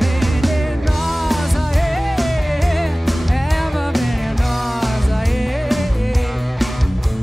Venenosa, eh, eh, é, erva venenosa, é,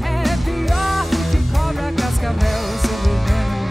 é pior do que cobra cascavel. Seu veneno,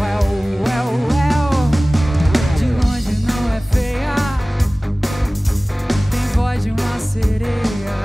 uel, uel, uel, de longe não é feia, tem voz de uma sereia.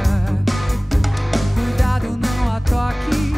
Cuidado, não a toque,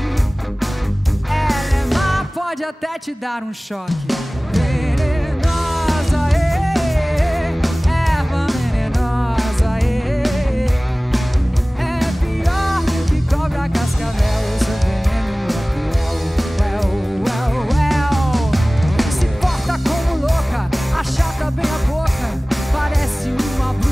ela é má, pode até te dar um choque.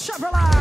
Chevrolet.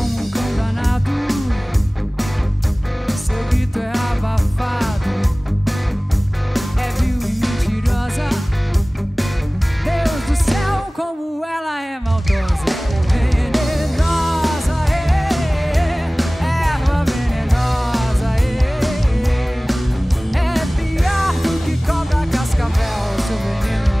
in